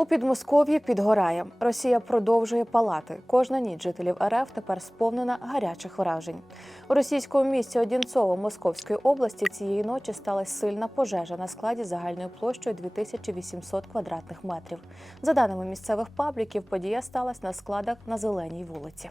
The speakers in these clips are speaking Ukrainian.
У Підмосков'ї підгорає. Росія продовжує палати. Кожна ніч жителів РФ тепер сповнена гарячих вражень. У російському місті Одінцово Московської області цієї ночі сталася сильна пожежа на складі загальною площею 2800 квадратних метрів. За даними місцевих пабліків, подія сталася на складах на зеленій вулиці.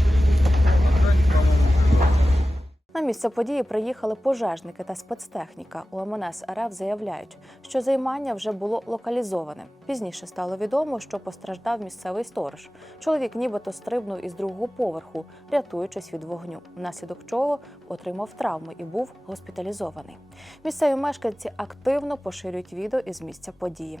На місце події приїхали пожежники та спецтехніка. У МНС РФ заявляють, що займання вже було локалізоване. Пізніше стало відомо, що постраждав місцевий сторож. Чоловік нібито стрибнув із другого поверху, рятуючись від вогню, внаслідок чого отримав травми і був госпіталізований. Місцеві мешканці активно поширюють відео із місця події.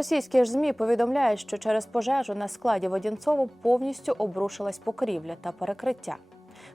Російські ж змі повідомляють, що через пожежу на складі в Одінцово повністю обрушилась покрівля та перекриття.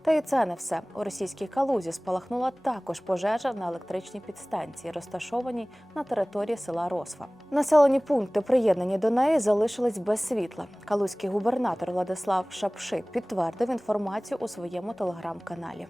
Та і це не все. У російській калузі спалахнула також пожежа на електричній підстанції, розташованій на території села Росфа. Населені пункти, приєднані до неї, залишились без світла. Калузький губернатор Владислав Шапши підтвердив інформацію у своєму телеграм-каналі.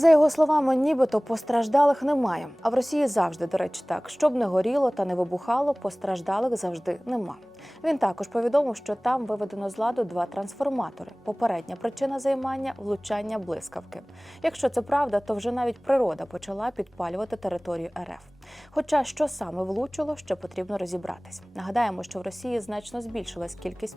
За його словами, нібито постраждалих немає. А в Росії завжди, до речі, так, щоб не горіло та не вибухало, постраждалих завжди нема. Він також повідомив, що там виведено з ладу два трансформатори. Попередня причина займання влучання блискавки. Якщо це правда, то вже навіть природа почала підпалювати територію РФ. Хоча що саме влучило, ще потрібно розібратись. Нагадаємо, що в Росії значно збільшилась кількість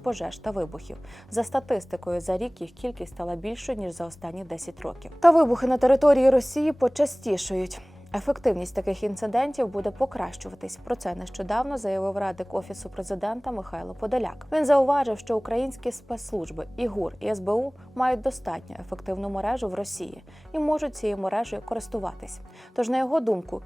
пожеж та вибухів. За статистикою, за рік їх кількість стала більшою ніж за останні 10 років. Та вибухи на території Росії почастішають. Ефективність таких інцидентів буде покращуватись. Про це нещодавно заявив радник офісу президента Михайло Подоляк. Він зауважив, що українські спецслужби і ГУР і СБУ мають достатньо ефективну мережу в Росії і можуть цією мережею користуватись. Тож, на його думку,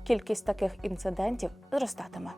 кількість таких інцидентів зростатиме.